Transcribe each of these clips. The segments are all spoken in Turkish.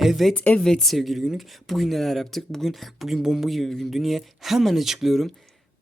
Evet evet sevgili günlük. Bugün neler yaptık? Bugün bugün bomba gibi bir gündü. Niye? Hemen açıklıyorum.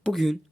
Bugün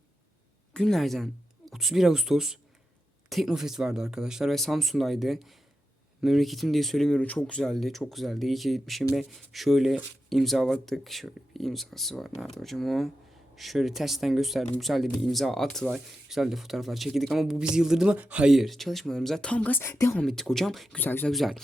günlerden 31 Ağustos Teknofest vardı arkadaşlar ve Samsun'daydı. Memleketim diye söylemiyorum. Çok güzeldi. Çok güzeldi. İyi ki gitmişim ve şöyle imzalattık. Şöyle bir imzası var. Nerede hocam o? Şöyle tersten gösterdim. Güzel de bir imza attılar. Güzel de fotoğraflar çekildik ama bu bizi yıldırdı mı? Hayır. Çalışmalarımıza tam gaz devam ettik hocam. Güzel güzel güzel.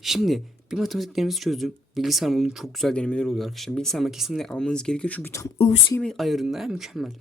Şimdi bir matematik denemesi çözdüm. Bilgisayar bunun çok güzel denemeler oluyor arkadaşlar. Bilgisayar kesinlikle almanız gerekiyor çünkü tam ÖSYM ayarında ya, mükemmel.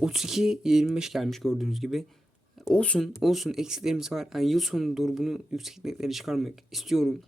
32 25 gelmiş gördüğünüz gibi. Olsun olsun eksiklerimiz var. Yani yıl sonuna doğru bunu yüksekliklere çıkarmak istiyorum.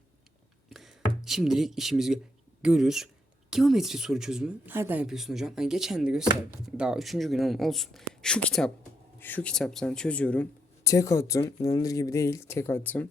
Şimdilik işimizi görür. Geometri soru çözümü nereden yapıyorsun hocam? Yani geçen de gösterdim. Daha üçüncü gün ama olsun. Şu kitap. Şu kitaptan çözüyorum. Tek attım. İnanılır gibi değil. Tek attım.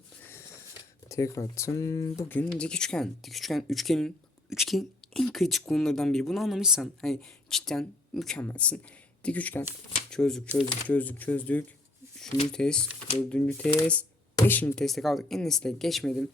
Tek attım. Bugün dik üçgen. Dik üçgen. Üçgenin. Üçgenin en kritik konulardan biri. Bunu anlamışsan. Hani cidden mükemmelsin. Dik üçgen. Çözdük çözdük çözdük çözdük. Üçüncü test. Dördüncü test. Beşinci teste kaldık. En nesle geçmedim.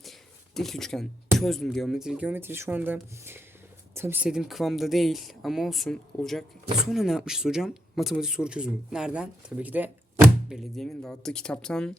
Dik üçgen. Çözdüm geometri. Geometri şu anda tam istediğim kıvamda değil ama olsun olacak. E sonra ne yapmışız hocam? Matematik soru çözümü. Nereden? Tabii ki de belediyenin dağıttığı kitaptan.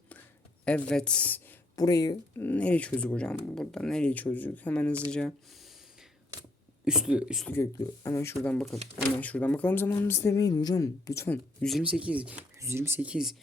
Evet. Burayı nereye çözdük hocam? Burada nereye çözdük? Hemen hızlıca. Üstlü, üstlü köklü. Hemen şuradan bakalım. Hemen şuradan bakalım zamanımız demeyin hocam. Lütfen. 128, 128,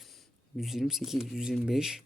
128, 125,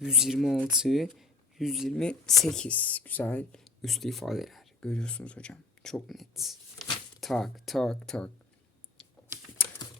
126, 128. Güzel. Üslü ifadeler. Görüyorsunuz hocam. Çok net. Tak, tak, tak.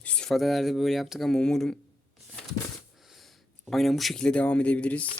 Üst böyle yaptık ama umarım aynen bu şekilde devam edebiliriz.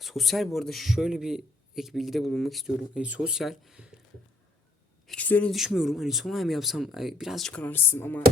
Sosyal bu arada şöyle bir ek bilgide bulunmak istiyorum. Hani sosyal hiç üzerine düşmüyorum. Hani son ay mı yapsam ay, birazcık kararsızım ama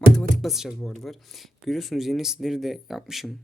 matematik basacağız bu aralar. Görüyorsunuz yeni nesilleri de yapmışım.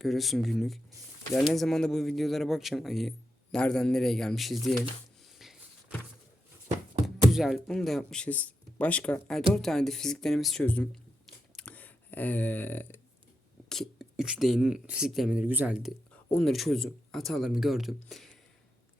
Görüyorsun günlük. İlerleyen zamanda bu videolara bakacağım. Hani nereden nereye gelmişiz diye. Güzel. Bunu da yapmışız. Başka. Yani 4 tane de fizik denemesi çözdüm. Ee, ki 3D'nin fizik denemeleri güzeldi. Onları çözdüm. Hatalarımı gördüm.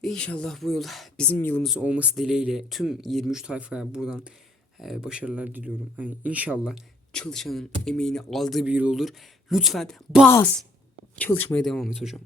İnşallah bu yıl bizim yılımız olması dileğiyle tüm 23 tayfaya buradan e, başarılar diliyorum. Hani inşallah çalışanın emeğini aldığı bir yıl olur. Lütfen bas! Çalışmaya devam et hocam.